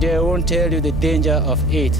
they won't tell you the danger of it.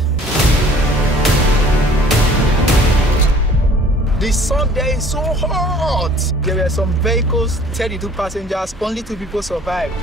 The sun is so hot. There were some vehicles, 32 passengers, only two people survived.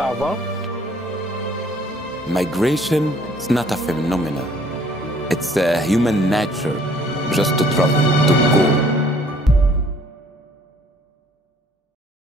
Avant. Migration is not a phenomenon. It's a human nature just to travel, to go.